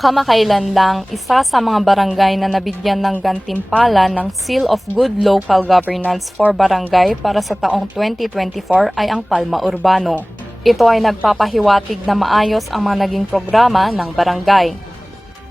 Kamakailan lang, isa sa mga barangay na nabigyan ng gantimpala ng Seal of Good Local Governance for Barangay para sa taong 2024 ay ang Palma Urbano. Ito ay nagpapahiwatig na maayos ang mga naging programa ng barangay.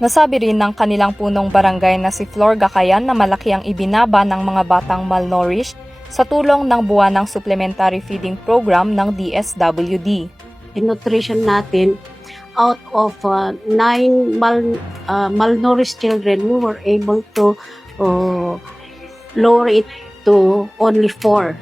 Nasabi rin ng kanilang punong barangay na si Flor Gakayan na malaki ang ibinaba ng mga batang malnourished sa tulong ng buwanang supplementary feeding program ng DSWD. in nutrition natin, out of uh, nine mal, uh, malnourished children, we were able to uh, lower it to only four.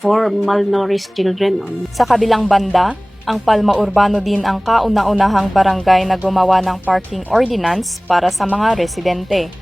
Four malnourished children. only. Sa kabilang banda, ang Palma Urbano din ang kauna-unahang barangay na gumawa ng parking ordinance para sa mga residente.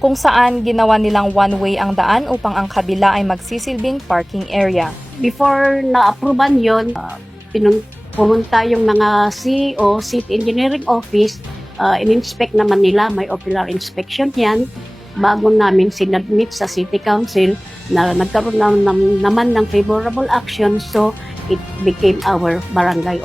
Kung saan ginawa nilang one-way ang daan upang ang kabila ay magsisilbing parking area. Before na-approvean yon, uh, pinun- pumunta yung mga CEO, City Engineering Office, uh, in-inspect naman nila, may ocular inspection yan, bago namin sinadmit sa City Council na nagkaroon na, nam- naman ng favorable action, so it became our barangay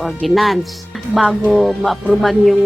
ordinance. Bago ma-approvean yung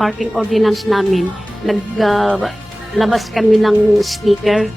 parking ordinance namin, naglabas kami ng sticker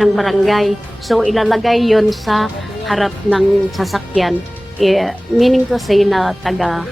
ng barangay. So ilalagay yon sa harap ng sasakyan. Eh, meaning to say na taga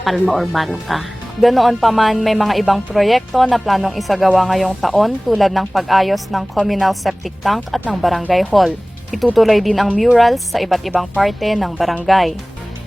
Palma Urbano ka. Ganoon pa man, may mga ibang proyekto na planong isagawa ngayong taon tulad ng pag-ayos ng communal septic tank at ng barangay hall. Itutuloy din ang murals sa iba't ibang parte ng barangay.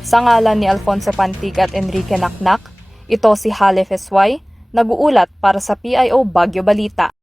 Sa ngalan ni Alfonso Pantig at Enrique Naknak, ito si Halef Esway, nag-uulat para sa PIO Bagyo Balita.